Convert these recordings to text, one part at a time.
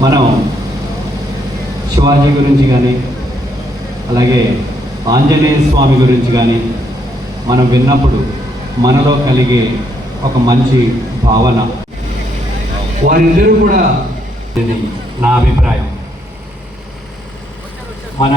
మనం శివాజీ గురించి కానీ అలాగే ఆంజనేయ స్వామి గురించి కానీ మనం విన్నప్పుడు మనలో కలిగే ఒక మంచి భావన. వారిద్దరూ కూడా ఇది నా అభిప్రాయం. మన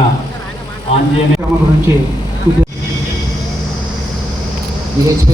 ఆంజనేయ గురించి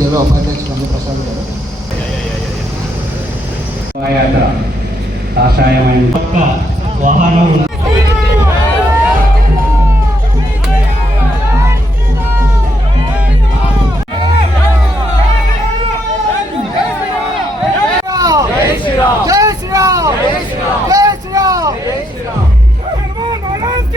జిల్లా ఉపాధ్యక్షులు ప్రసాద్ గారు. యాత్ర కాషాయమైన వాహనం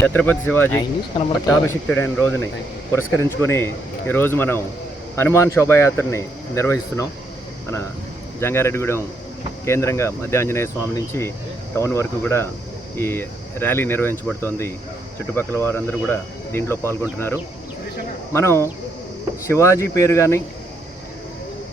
ఛత్రపతి శివాజీ పట్టాభిషిక్తుడైన రోజుని పురస్కరించుకొని ఈరోజు మనం హనుమాన్ శోభాయాత్రని నిర్వహిస్తున్నాం. మన జంగారెడ్డిగూడెం కేంద్రంగా మధ్యాంజనేయ స్వామి నుంచి టౌన్ వరకు కూడా ఈ ర్యాలీ నిర్వహించబడుతోంది. చుట్టుపక్కల వారందరూ కూడా దీంట్లో పాల్గొంటున్నారు. మనం శివాజీ పేరు కానీ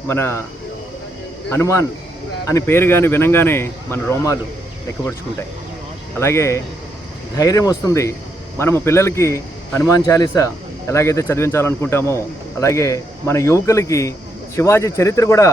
మన హనుమాన్ అని పేరు కానీ వినంగానే మన రోమాలు లెక్కపరుచుకుంటాయి. అలాగే ధైర్యం వస్తుంది. మనము పిల్లలకి హనుమాన్ చాలీస ఎలాగైతే చదివించాలనుకుంటామో అలాగే మన యువకులకి శివాజీ చరిత్ర కూడా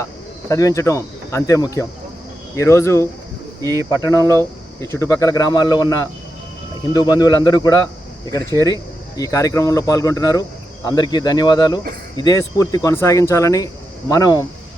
చదివించటం అంతే ముఖ్యం. ఈరోజు ఈ పట్టణంలో ఈ చుట్టుపక్కల గ్రామాల్లో ఉన్న హిందూ బంధువులందరూ కూడా ఇక్కడ చేరి ఈ కార్యక్రమంలో పాల్గొంటున్నారు. అందరికీ ధన్యవాదాలు. ఇదే స్ఫూర్తి కొనసాగించాలని మనం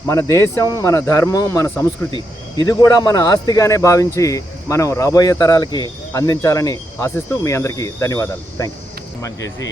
మన దేశం మన ధర్మం మన సంస్కృతి ఇది కూడా మన ఆస్తిగానే భావించి మనం రాబోయే తరాలకి అందించాలని ఆశిస్తూ మీ అందరికీ ధన్యవాదాలు. థ్యాంక్ యూ నిర్మాణం చేసి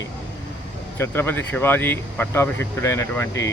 ఛత్రపతి శివాజీ పట్టాభిషిక్తుడైనటువంటి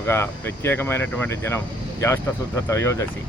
ఒక ప్రత్యేకమైనటువంటి దినం జ్యేష్ఠ శుద్ధ త్రయోదశి.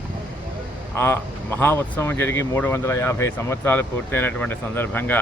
ఆ మహా ఉత్సవం జరిగి మూడు వందల యాభై సంవత్సరాలు పూర్తయినటువంటి సందర్భంగా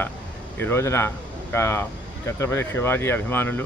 ఈ రోజున ఒక ఛత్రపతి శివాజీ అభిమానులు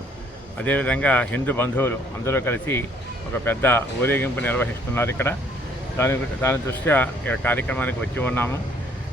అదేవిధంగా హిందూ బంధువులు అందరూ కలిసి ఒక పెద్ద ఊరేగింపు నిర్వహిస్తున్నారు ఇక్కడ. దాని దాని దృష్ట్యా ఈ కార్యక్రమానికి వచ్చి ఉన్నాము.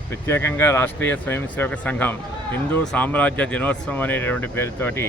ప్రత్యేకంగా రాష్ట్రీయ స్వయం సేవక సంఘం హిందూ సామ్రాజ్య దినోత్సవం అనేటువంటి పేరుతోటి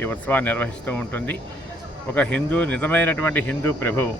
ఈ ఉత్సవాన్ని నిర్వహిస్తూ ఉంటుంది. ఒక హిందూ నిజమైనటువంటి హిందూ ప్రభువు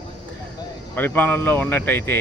పరిపాలనలో ఉన్నట్టయితే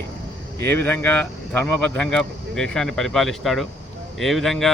ఏ విధంగా ధర్మబద్ధంగా దేశాన్ని పరిపాలిస్తాడు ఏ విధంగా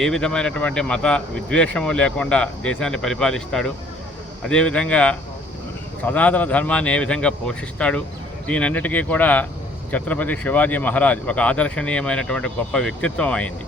ఏ విధమైనటువంటి మత విద్వేషము లేకుండా దేశాన్ని పరిపాలిస్తాడు అదేవిధంగా సనాతన ధర్మాన్ని ఏ విధంగా పోషిస్తాడు? దీనన్నిటికీ కూడా ఛత్రపతి శివాజీ మహారాజ్ ఒక ఆదర్శనీయమైనటువంటి గొప్ప వ్యక్తిత్వం అయింది.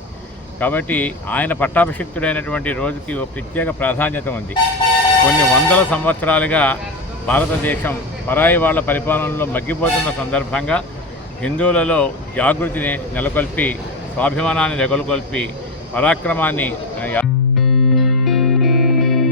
కాబట్టి ఆయన పట్టాభిషిక్తుడైనటువంటి రోజుకి ఒక ప్రత్యేక ప్రాధాన్యత ఉంది. కొన్ని వందల సంవత్సరాలుగా భారతదేశం పరాయి వాళ్ళ పరిపాలనలో మగ్గిపోతున్న సందర్భంగా హిందువులలో జాగృతిని నెలకొల్పి స్వాభిమానాన్ని నెలకొల్పి పరాక్రమాన్ని